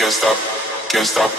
can't stop, can't stop,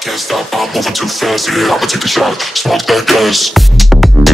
can't stop. I'm moving too fast, yeah. I'ma take a shot, smoke that gas.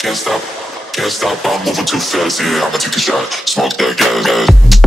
Can't stop, can't stop, I'm moving too fast, yeah, I'ma take a shot, smoke that gas, gas.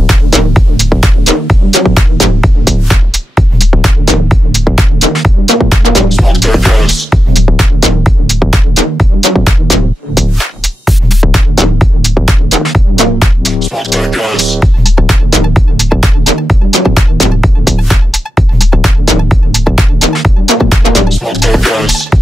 Yes.